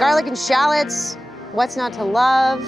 Garlic and shallots, what's not to love?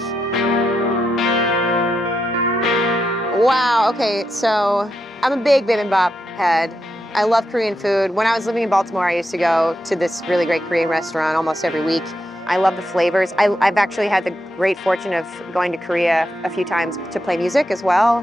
Wow, okay, so I'm a big bibimbap head. I love Korean food. When I was living in Baltimore, I used to go to this really great Korean restaurant almost every week. I love the flavors. I, have actually had the great fortune of going to Korea a few times to play music as well.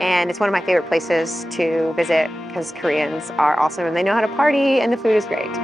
And it's one of my favorite places to visit because Koreans are awesome and they know how to party and the food is great.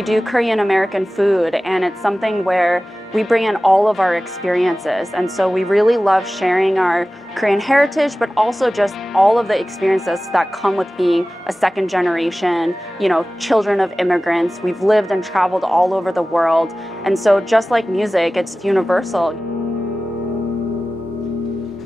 We do Korean American food, and it's something where we bring in all of our experiences. And so we really love sharing our Korean heritage, but also just all of the experiences that come with being a second generation, you know, children of immigrants. We've lived and traveled all over the world. And so just like music, it's universal.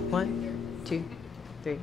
One, two, three,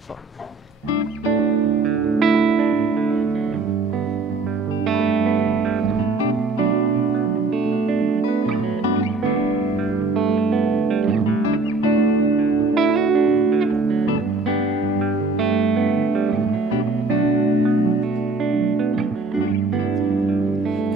four.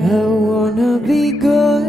I wanna be good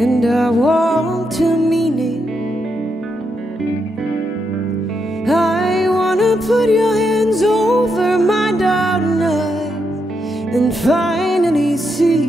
and I want to mean it. I wanna put your hands over my darkness and finally see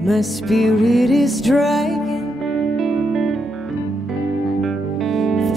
my spirit is dragging. I've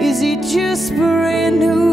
Is it just brand new?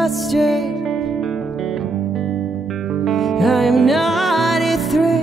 Be trusted. I'm not a threat.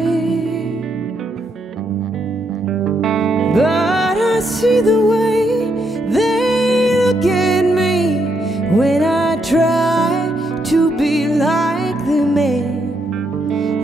But I see the way they look at me when I try to be like the man.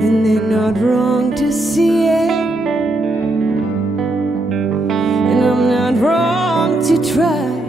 And they're not wrong to see it. And I'm not wrong to try.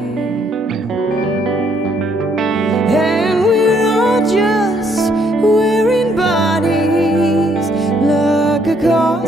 Like a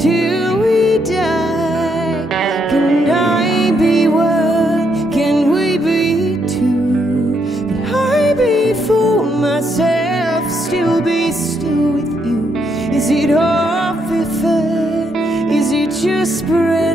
till we die. Can I be one? Can we be two? Can I be for myself? Still be still with you? Is it if fun? Is it just brand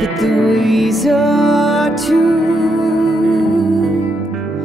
But the ways are two.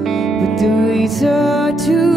But the ways are two.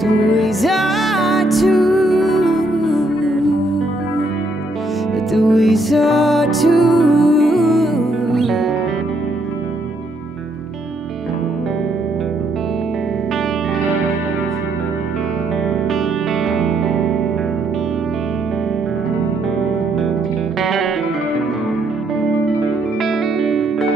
The ways are two. But the ways are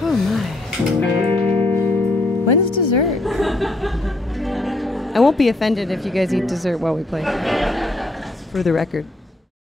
Oh my. When's dessert? I won't be offended if you guys eat dessert while we play. For the record.